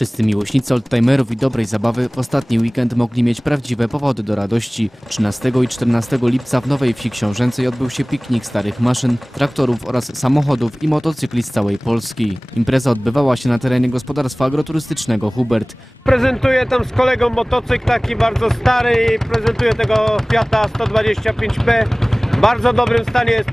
Wszyscy miłośnicy oldtimerów i dobrej zabawy w ostatni weekend mogli mieć prawdziwe powody do radości. 13 i 14 lipca w Nowej Wsi Książęcej odbył się piknik starych maszyn, traktorów oraz samochodów i motocykli z całej Polski. Impreza odbywała się na terenie gospodarstwa agroturystycznego Hubert. Prezentuję tam z kolegą motocykl taki bardzo stary i prezentuję tego Fiata 125P. W bardzo dobrym stanie jest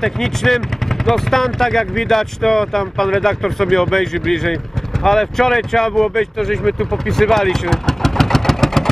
technicznym. No stan tak jak widać to tam pan redaktor sobie obejrzy bliżej. Ale wczoraj trzeba było być, to żeśmy tu popisywali się.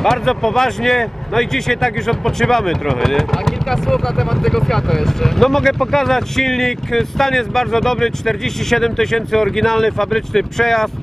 Bardzo poważnie, no i dzisiaj tak już odpoczywamy trochę, nie? A kilka słów na temat tego Fiata jeszcze. No mogę pokazać silnik, stan jest bardzo dobry, 47 tysięcy oryginalny fabryczny przejazd,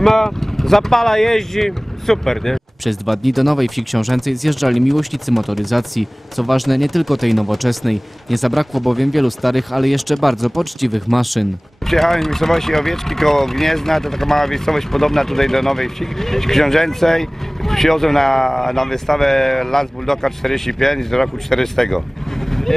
ma, zapala, jeździ, super, nie? Przez dwa dni do Nowej Wsi Książęcej zjeżdżali miłośnicy motoryzacji. Co ważne, nie tylko tej nowoczesnej. Nie zabrakło bowiem wielu starych, ale jeszcze bardzo poczciwych maszyn. Przyjechałem z miejscowości Owieczki koło Gniezna, to taka mała miejscowość podobna tutaj do Nowej Wsi Książęcej. Przywiozłem na, na wystawę Lance Bulldoga 45 z roku 400. E,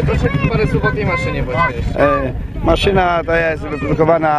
Proszę parę słów o tej maszynie właśnie jeszcze. E, maszyna ta jest wyprodukowana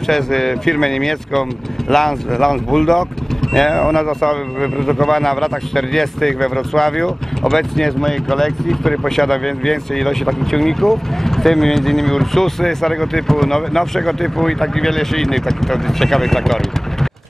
przez e, firmę niemiecką Lance Bulldog. Nie? Ona została wyprodukowana w latach 40. we Wrocławiu. Obecnie jest w mojej kolekcji, w której posiada wię- więcej ilości takich ciągników, w tym m.in. Ursusy starego typu, nowszego typu i tak wiele jeszcze innych takich ciekawych traktorów.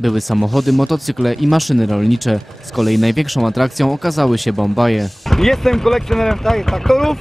Były samochody, motocykle i maszyny rolnicze. Z kolei największą atrakcją okazały się bombaje. Jestem kolekcjonerem traktorów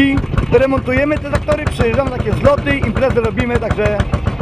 i remontujemy te traktory, przyjeżdżamy na takie zloty, imprezy robimy, także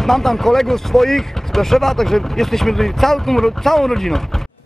mam tam kolegów swoich z Preszewa, także jesteśmy tutaj całą, całą rodziną.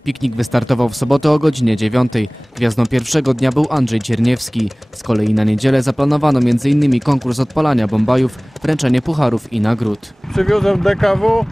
Piknik wystartował w sobotę o godzinie 9. Gwiazdą pierwszego dnia był Andrzej Cierniewski. Z kolei na niedzielę zaplanowano m.in. konkurs odpalania bombajów, wręczenie pucharów i nagród. Przywiozłem DKW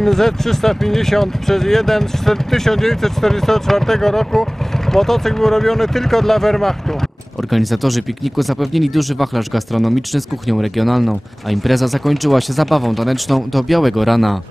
NZ 350 przez 1 z 1944 roku. Motocykl był robiony tylko dla Wehrmachtu. Organizatorzy pikniku zapewnili duży wachlarz gastronomiczny z kuchnią regionalną, a impreza zakończyła się zabawą taneczną do białego rana.